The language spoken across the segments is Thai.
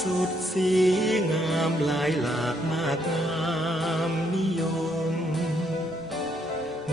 สุดสีงามหลายหลากมากงามนิยม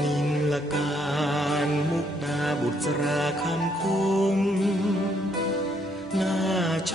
นินละการมุกดาบุตราคำคม น่าช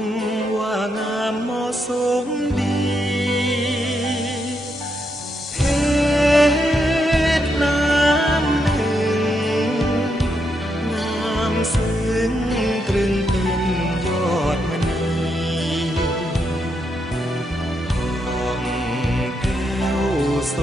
มว่างามเหมาะสม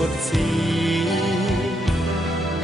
ดสีเพ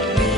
ชรดี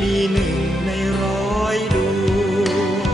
มีหนึ่งในร้อยดวง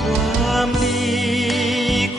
ความดี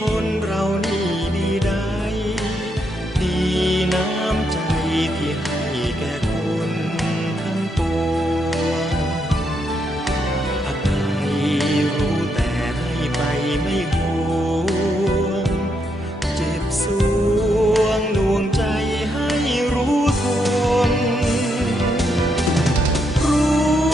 คนเรานี่ดีได้ ดีน้ำใจที่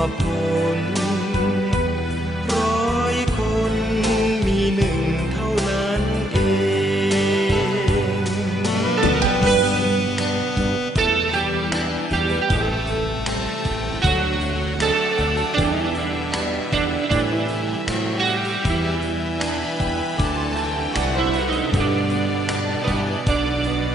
upon.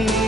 you.